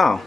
Oh,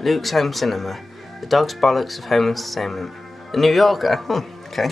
Luke's Home Cinema. The dog's bollocks of home entertainment. The New Yorker? Oh, okay.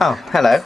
Oh, hello.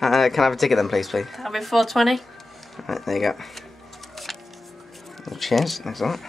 Uh, can I have a ticket then, please, please? That'll be 420. Right, there you go. Oh, cheers. Thanks a lot.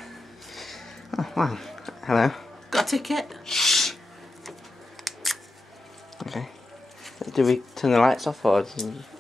Oh, wow. Hello. Got a ticket? Okay. Do we turn the lights off or?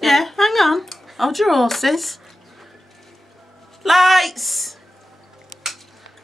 Yeah, hang on. Hold your horses. Lights!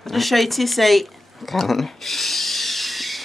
I'll just show you to your seat. Can't.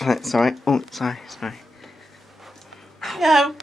Right, sorry. Oh, sorry, sorry. Go.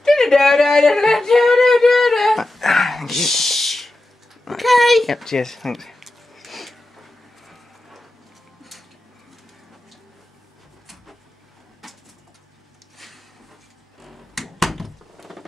Shh. Okay. Yep, cheers. Thanks.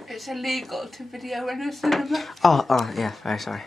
It's illegal to video in a cinema. Oh, oh, yeah, very sorry.